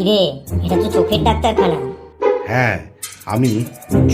কিরে? এটা তো চোখের ডাক্তারখানা? হ্যাঁ আমি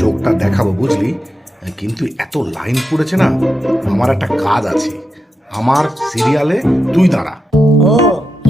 চোখটা দেখাবো বুঝলি কিন্তু এত লাইন পড়েছে না আমার একটা কাজ আছে। আমার সিরিয়ালে তুই দাঁড়া। ও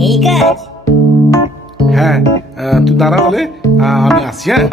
এই কাজ? হ্যাঁ তুই দাঁড়া বলে আমি আসছি হ্যাঁ?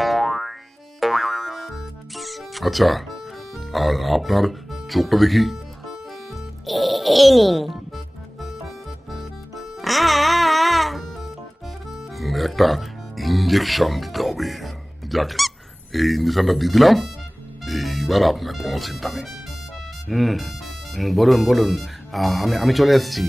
আচ্ছা আর আপনার চোখটা দেখি। এই নিন। একটা ইঞ্জেকশন দিতে হবে। যাক এই ইঞ্জেকশনটা দিয়ে দিলাম। এইবার আপনার কোনো চিন্তা নেই। হুম বলুন বলুন। আমি আমি চলে এসেছি।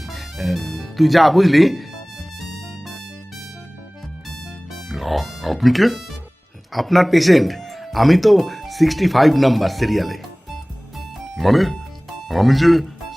তুই যা বুঝলি। আপনি কে? আপনার পেশেন্ট আমি তো সিক্সটি ফাইভ নাম্বার সিরিয়ালে মানে আমি যে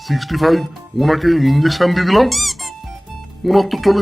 সিক্সটি ফাইভ ওনাকে ইঞ্জেকশন দিয়ে দিলাম ওনার তো চলে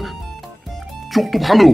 চোখ তো ভালো।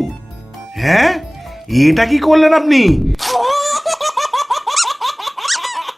হ্যাঁ? এটা কি করলেন আপনি?